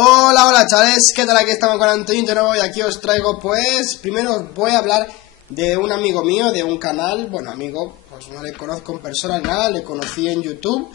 Hola, hola chavales, ¿qué tal? Aquí estamos con Antonio de nuevo y aquí os traigo pues, primero voy a hablar de un amigo mío, de un canal, bueno amigo, pues no le conozco en persona nada, le conocí en YouTube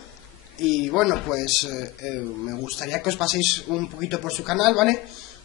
y bueno, pues eh, eh, me gustaría que os paséis un poquito por su canal, ¿vale?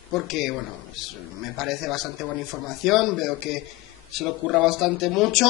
Porque bueno, pues, me parece bastante buena información, veo que se le ocurra bastante mucho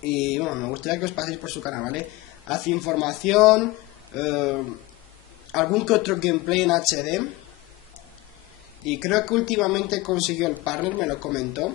y bueno, me gustaría que os paséis por su canal, ¿vale? Hace información... Eh, algún que otro gameplay en HD. Y creo que últimamente consiguió el partner, me lo comentó.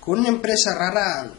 Con una empresa rara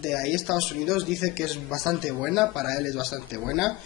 de ahí Estados Unidos, dice que es bastante buena, para él es bastante buena.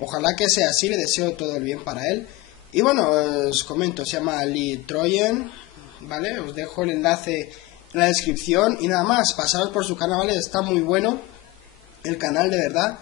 Ojalá que sea así, le deseo todo el bien para él. Y bueno, os comento, se llama Lee Troyen, ¿vale? Os dejo el enlace en la descripción y nada más, pasaros por su canal, ¿vale? Está muy bueno el canal, de verdad.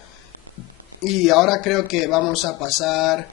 Y ahora creo que vamos a pasar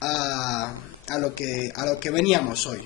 a, a, lo, que, a lo que veníamos hoy.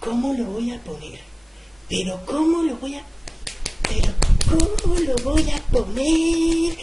¿Cómo lo voy a poner? Pero ¿cómo lo voy a... Pero ¿cómo lo voy a poner?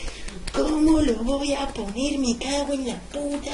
¿Cómo lo voy a poner? Me cago en la puta.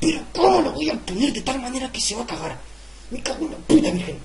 Pero ¿cómo lo voy a poner de tal manera que se va a cagar? Me cago en la puta, virgen.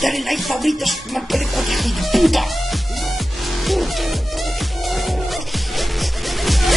Dale like, favoritos, marca de puta.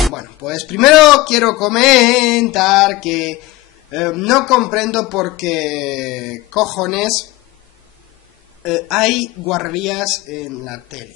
Bueno, pues primero quiero comentar que eh, no comprendo por qué cojones eh, hay guarrerías en la tele.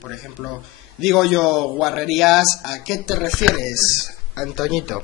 Por ejemplo, digo yo guarrerías, ¿a qué te refieres, Antoñito?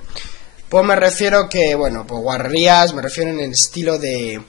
Pues me refiero que, bueno, pues guarrerías, me refiero en el estilo de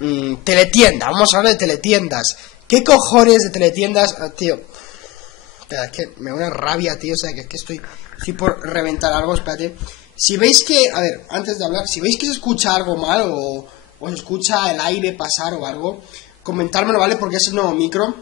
Mm, teletienda, vamos a hablar de teletiendas. ¿Qué cojones de teletiendas, ah, tío? Es que me da una rabia, tío. O sea, que es que estoy, estoy por reventar algo, espérate. Si veis que, a ver, antes de hablar, si veis que se escucha algo mal o, o se escucha el aire pasar o algo, comentármelo, ¿vale? Porque es el nuevo micro,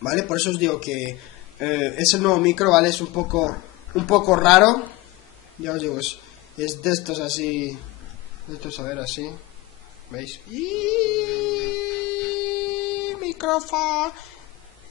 ¿vale? Por eso os digo que eh, es el nuevo micro, ¿vale? Es un poco, un poco raro. Ya os digo, es, es de estos así, de estos, a ver, así. ¿Veis? Y... Micrófono.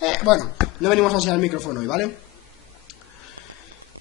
Eh, bueno, no venimos a enseñar el micrófono hoy, ¿vale?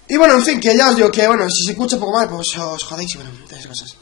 Y bueno, en fin, que ya os digo que, bueno, si se escucha un poco mal, pues os jodéis y bueno, esas cosas.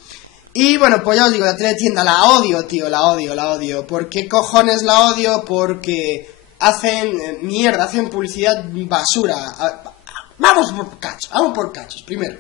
Y bueno, pues ya os digo, la teletienda la odio, tío, la odio, la odio. ¿Por qué cojones la odio? Porque hacen eh, mierda, hacen publicidad basura. Vamos por cachos, vamos por cachos. Primero,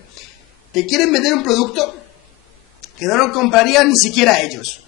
te quieren vender un producto que no lo comprarían ni siquiera ellos.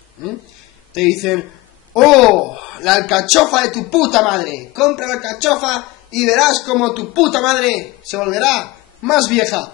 Te dicen, oh, la alcachofa de tu puta madre, compra la alcachofa y verás como tu puta madre se volverá más vieja.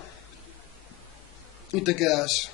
Y te quedas,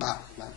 va, va.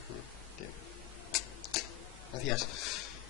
Gracias.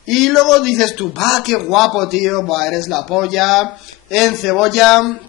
Y luego dices tú, va, qué guapo, tío, va, eres la polla, en cebolla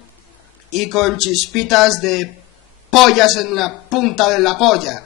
y con chispitas de pollas en la punta de la polla.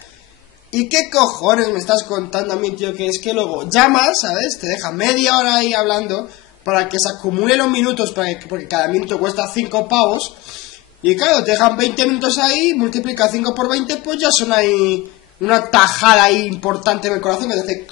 ¿Y qué cojones me estás contando a mí, tío? Que es que luego llamas, ¿sabes? Te deja media hora ahí hablando para que se acumule los minutos, para porque cada minuto cuesta 5 pavos. Y claro, te dejan 20 minutos ahí, multiplica 5 por 20, pues ya son ahí una tajada ahí importante en el corazón que te hace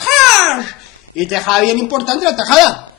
Y te deja bien importante la tajada.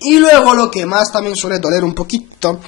Y luego lo que más también suele doler un poquito,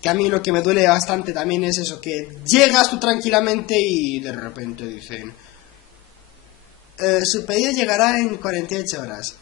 que a mí lo que me duele bastante también es eso, que llegas tú tranquilamente y de repente dicen eh, su pedido llegará en 48 horas.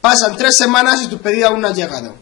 Pasan tres semanas y tu pedido aún no ha llegado.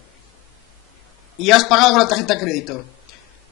Y has pagado con la tarjeta de crédito.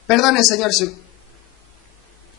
Perdone, señor, su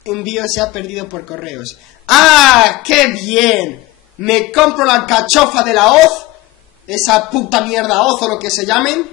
envío se ha perdido por correos. ¡Ah! ¡Qué bien! Me compro la cachofa de la hoz, esa puta mierda hoz o lo que se llamen,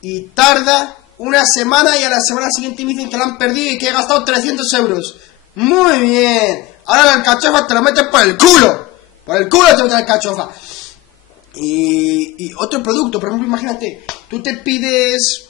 y tarda una semana y a la semana siguiente me dicen que la han perdido y que he gastado 300 euros. Muy bien. Ahora la alcachofa te la metes por el culo. Por el culo te metes la alcachofa. Y, otro producto, por ejemplo, imagínate, tú te pides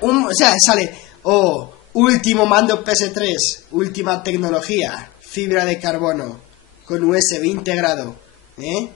un, o sea, sale, oh, último mando PS3, última tecnología, fibra de carbono, con USB integrado, ¿eh?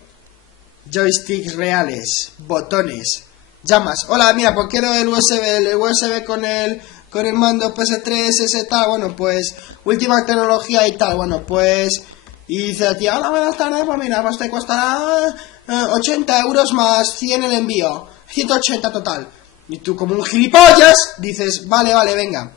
Joysticks reales, botones, llamas. Hola, mira, ¿por qué no el USB, el USB con el con el mando PS3, ese tal, bueno, pues última tecnología y tal, bueno, pues... Y dice la tía, hola, buenas tardes, pues mira, pues te costará 80 eh, euros más 100 el envío. 180 total. Y tú como un gilipollas dices, vale, vale, venga.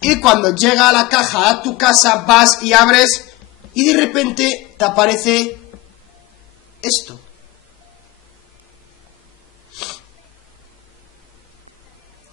Y cuando llega a la caja a tu casa vas y abres y de repente te aparece esto.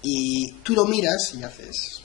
Y tú lo miras y haces...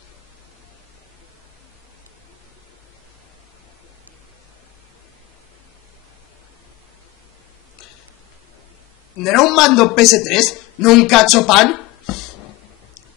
¿No era un mando PS3? ¿No un cacho pan?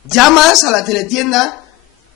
Llamas a la teletienda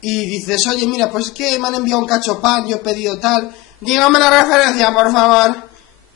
y dices, oye, mira, pues es que me han enviado un cacho pan, yo he pedido tal. Dígame la referencia, por favor.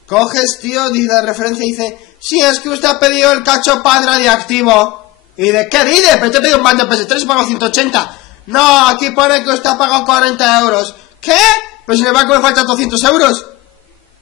Coges, tío, dice la referencia y dice, sí, es que usted ha pedido el cacho pan radioactivo. ¿Y de qué dice? Pero te he pedido un mando PS3 y pago 180. No, aquí pone que usted ha pagado 40 euros. ¿Qué? Pues si me va a comer falta 200 euros.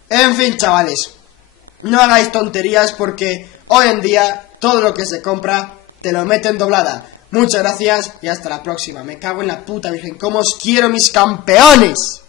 En fin, chavales. No hagáis tonterías porque hoy en día todo lo que se compra te lo meten doblada. Muchas gracias y hasta la próxima. Me cago en la puta virgen. ¿Cómo os quiero mis campeones?